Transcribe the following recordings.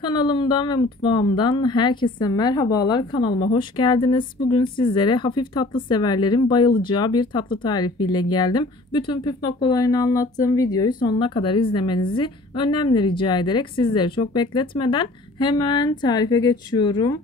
Kanalımdan ve mutfağımdan herkese merhabalar. Kanalıma hoş geldiniz. Bugün sizlere hafif tatlı severlerin bayılacağı bir tatlı tarifiyle geldim. Bütün püf noktalarını anlattığım videoyu sonuna kadar izlemenizi önemli rica ederek sizleri çok bekletmeden hemen tarife geçiyorum.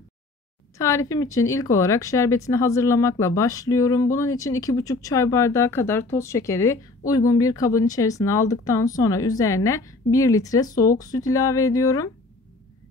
Tarifim için ilk olarak şerbetini hazırlamakla başlıyorum. Bunun için 2,5 çay bardağı kadar toz şekeri uygun bir kabın içerisine aldıktan sonra üzerine 1 litre soğuk süt ilave ediyorum.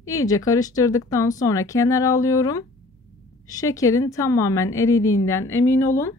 İyice karıştırdıktan sonra kenara alıyorum. Şekerin tamamen eridiğinden emin olun.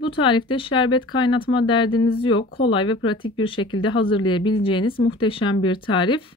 Bu tarifte şerbet kaynatma derdiniz yok. Kolay ve pratik bir şekilde hazırlayabileceğiniz muhteşem bir tarif.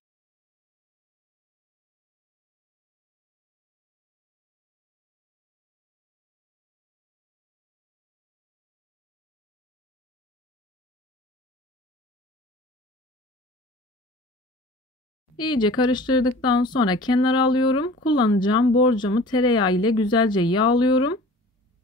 İyice karıştırdıktan sonra kenara alıyorum. Kullanacağım borcamı tereyağı ile güzelce yağlıyorum.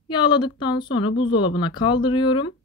Yağladıktan sonra buzdolabına kaldırıyorum.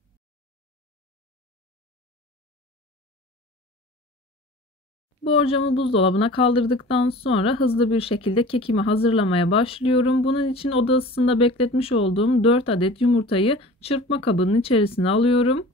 Borcamı buzdolabına kaldırdıktan sonra hızlı bir şekilde kekimi hazırlamaya başlıyorum. Bunun için oda ısısında bekletmiş olduğum 4 adet yumurtayı çırpma kabının içerisine alıyorum.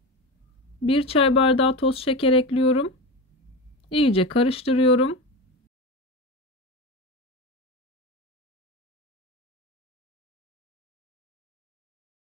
1 çay bardağı toz şeker ekliyorum. İyice karıştırıyorum.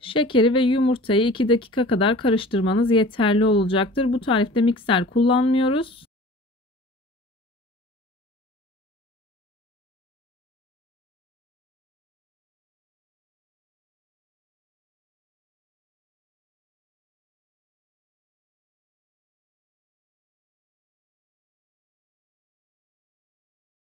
Şekeri ve yumurtayı 2 dakika kadar karıştırmanız yeterli olacaktır. Bu tarifte mikser kullanmıyoruz.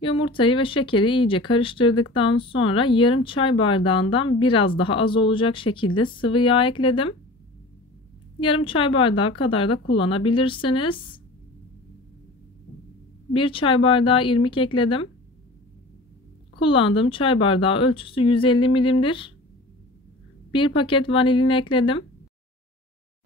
Yumurtayı ve şekeri iyice karıştırdıktan sonra yarım çay bardağından biraz daha az olacak şekilde sıvı yağ ekledim. Yarım çay bardağı kadar da kullanabilirsiniz. Bir çay bardağı irmik ekledim. Kullandığım çay bardağı ölçüsü 150 milimdir. Bir paket vanilin ekledim.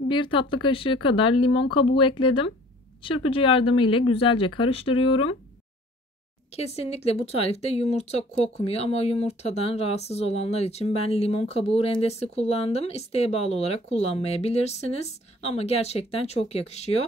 Bir tatlı kaşığı kadar limon kabuğu ekledim. Çırpıcı yardımı ile güzelce karıştırıyorum. Kesinlikle bu tarifte yumurta kokmuyor ama yumurtadan rahatsız olanlar için ben limon kabuğu rendesi kullandım. İsteğe bağlı olarak kullanmayabilirsiniz ama gerçekten çok yakışıyor.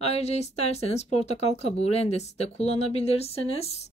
Ayrıca isterseniz portakal kabuğu rendesi de kullanabilirsiniz.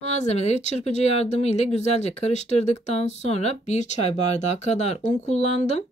Malzemeleri çırpıcı yardımı ile güzelce karıştırdıktan sonra bir çay bardağı kadar un kullandım.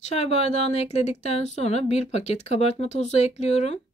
Çay bardağını ekledikten sonra bir paket kabartma tozu ekliyorum.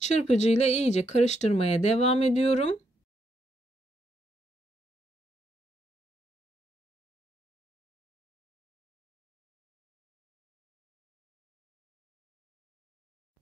Çırpıcı ile iyice karıştırmaya devam ediyorum.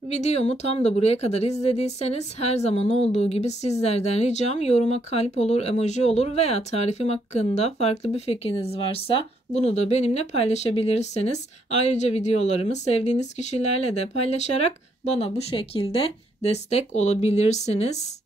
Videomu tam da buraya kadar izlediyseniz her zaman olduğu gibi sizlerden ricam yoruma kalp olur, emoji olur veya tarifim hakkında farklı bir fikriniz varsa bunu da benimle paylaşabilirsiniz. Ayrıca videolarımı sevdiğiniz kişilerle de paylaşarak bana bu şekilde destek olabilirsiniz.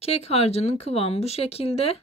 Kek harcının kıvamı bu şekilde.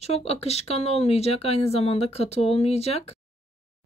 Çok akışkan olmayacak, aynı zamanda katı olmayacak.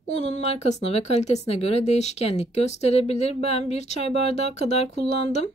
Unun markasına ve kalitesine göre değişkenlik gösterebilir. Ben bir çay bardağı kadar kullandım.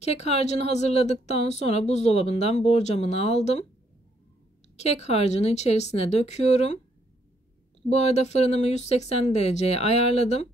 Kek harcını hazırladıktan sonra buzdolabından borcamını aldım. Kek harcını içerisine döküyorum. Bu arada fırınımı 180 dereceye ayarladım.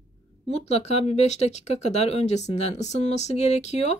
Mutlaka bir 5 dakika kadar öncesinden ısınması gerekiyor.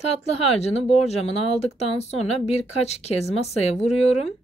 Tatlı harcını borcamını aldıktan sonra birkaç kez masaya vuruyorum.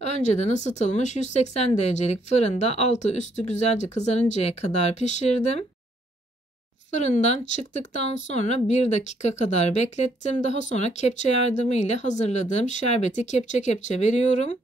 Önceden ısıtılmış 180 derecelik fırında altı üstü güzelce kızarıncaya kadar pişirdim. Fırından çıktıktan sonra 1 dakika kadar beklettim. Daha sonra kepçe yardımıyla hazırladığım şerbeti kepçe kepçe veriyorum.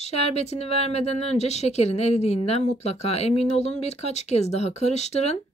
Şerbetini vermeden önce şekerin eridiğinden mutlaka emin olun. Birkaç kez daha karıştırın.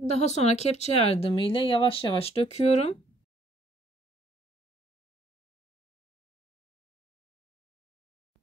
Daha sonra kepçe yardımıyla yavaş yavaş döküyorum.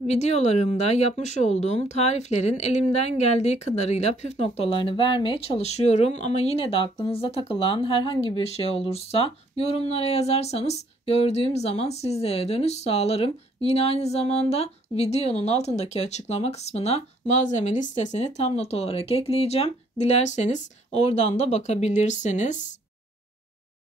Videolarımda yapmış olduğum tariflerin elimden geldiği kadarıyla püf noktalarını vermeye çalışıyorum ama yine de aklınızda takılan herhangi bir şey olursa yorumlara yazarsanız gördüğüm zaman sizlere dönüş sağlarım. Yine aynı zamanda videonun altındaki açıklama kısmına malzeme listesini tam not olarak ekleyeceğim. Dilerseniz oradan da bakabilirsiniz.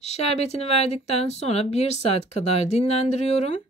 Şerbetini verdikten sonra 1 saat kadar dinlendiriyorum.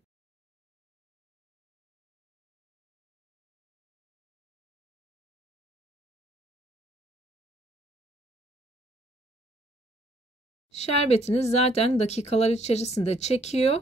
Şerbetiniz zaten dakikalar içerisinde çekiyor.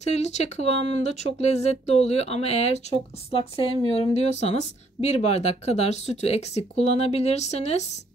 Triliçe kıvamında çok lezzetli oluyor ama eğer çok ıslak sevmiyorum diyorsanız bir bardak kadar sütü eksik kullanabilirsiniz.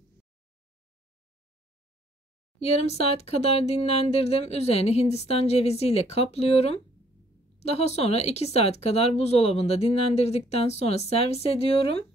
Yarım saat kadar dinlendirdim. Üzerine Hindistan cevizi ile kaplıyorum. Daha sonra 2 saat kadar buzdolabında dinlendirdikten sonra servis ediyorum.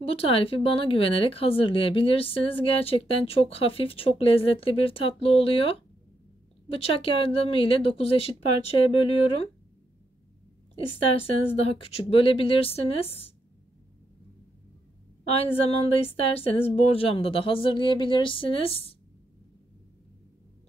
Bu tarifi bana güvenerek hazırlayabilirsiniz. Gerçekten çok hafif, çok lezzetli bir tatlı oluyor. Bıçak yardımı ile 9 eşit parçaya bölüyorum. İsterseniz daha küçük bölebilirsiniz. Aynı zamanda isterseniz borcamda da hazırlayabilirsiniz.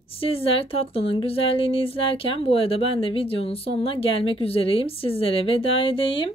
Sizler tatlının güzelliğini izlerken bu arada ben de videonun sonuna gelmek üzereyim. Sizlere veda edeyim.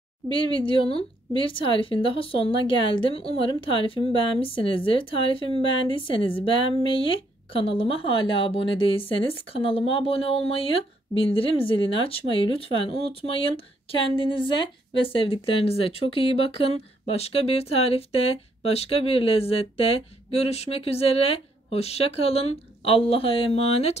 Bir videonun bir tarifin daha sonuna geldim. Umarım tarifimi beğenmişsinizdir. Tarifimi beğendiyseniz beğenmeyi, kanalıma hala abone değilseniz kanalıma abone olmayı, bildirim zilini açmayı lütfen unutmayın. Kendinize ve sevdiklerinize çok iyi bakın. Başka bir tarifte, başka bir lezzette görüşmek üzere. Hoşça kalın. Allah'a emanet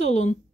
olun.